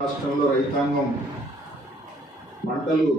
రాష్ట్రంలో రైతాంగం పంటలు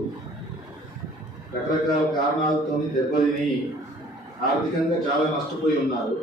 రకరకాల కారణాలతో దెబ్బతిని ఆర్థికంగా చాలా నష్టపోయి ఉన్నారు.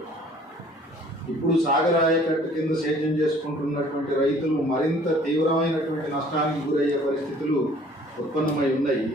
ఇప్పుడు సాగరాయకట్టు కింద సేద్యం చేసుకుంటున్నటువంటి రైతులు మరింత తీవ్రమైనటువంటి నష్టానికి గురయ్యే పరిస్థితులు ఉత్పన్నమై ఉన్నాయి.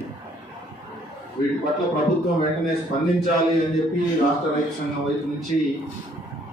వీటి పట్ల ప్రభుత్వం వెంటనే స్పందించాలి అని చెప్పి రాష్ట్ర రైతు సంఘం వైపు నుంచి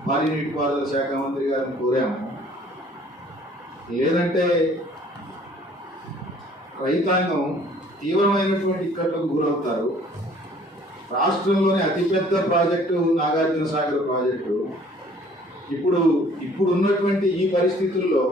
భారీ నీటిపారుదల శాఖ మంత్రి గారిని కోరాము. లేదంటే రైతాంగం తీవ్రమైనటువంటి ఇక్కట్లకు గురవుతారు. రాష్ట్రంలోని అతిపెద్ద ప్రాజెక్టు నాగార్జున సాగర్ ప్రాజెక్టు. ఇప్పుడు ఇప్పుడు ఉన్నటువంటి ఈ పరిస్థితుల్లో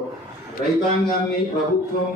రైతాంగాన్ని ప్రభుత్వం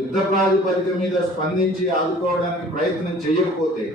యుద్ధ ప్రాతిపదిక మీద స్పందించి ఆదుకోవడానికి ప్రయత్నం చేయకపోతే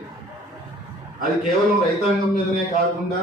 అది కేవలం రైతాంగం మీదనే కాకుండా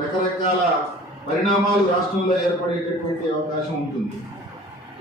రకరకాల పరిణామాలు రాష్ట్రంలో ఏర్పడేటటువంటి అవకాశం ఉంటుంది.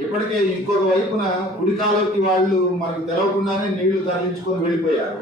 ఇప్పటికే ఇంకొక వైపున గుడికాలకి వాళ్ళు మనకు తెలవకుండానే నీళ్ళు తరలించుకొని వెళ్ళిపోయారు.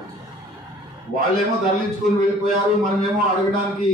వాళ్ళేమో తరలించుకొని వెళ్ళిపోయారు మనమేమో అడగడానికి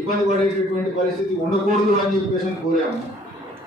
ఇబ్బంది పడేటటువంటి పరిస్థితి ఉండకూడదు అని చెప్పేసి అని కోరాము.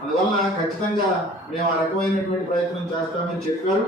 అందువలన ఖచ్చితంగా మేము ఆ రకమైనటువంటి ప్రయత్నం చేస్తామని చెప్పారు.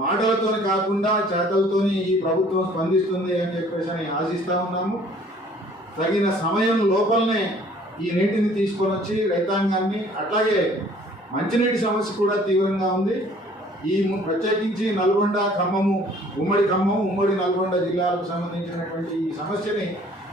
మాటలతో కాకుండా చేతలతోని ఈ ప్రభుత్వం స్పందిస్తుంది అని చెప్పేసి అని ఆశిస్తా ఉన్నాము. తగిన సమయం లోపలనే ఈ నీటిని తీసుకొని వచ్చి రైతాంగాన్ని అట్లాగే మంచినీటి సమస్య కూడా తీవ్రంగా ఉంది. ఈ ప్రత్యేకించి నల్గొండ ఖమ్మము ఉమ్మడి ఖమ్మం ఉమ్మడి నల్గొండ జిల్లాలకు సంబంధించినటువంటి ఈ సమస్యని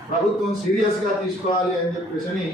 ప్రభుత్వం సీరియస్గా తీసుకోవాలి అని చెప్పేసి అని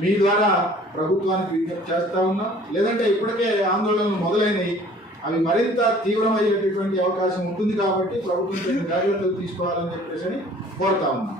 మీ ద్వారా ప్రభుత్వానికి విజ్ఞప్తి చేస్తూ ఉన్నాం. లేదంటే ఇప్పటికే ఆందోళనలు మొదలైనవి అవి మరింత తీవ్రమయ్యేటటువంటి అవకాశం ఉంటుంది కాబట్టి ప్రభుత్వం తగిన జాగ్రత్తలు తీసుకోవాలని చెప్పేసి అని కోరుతా ఉన్నాం.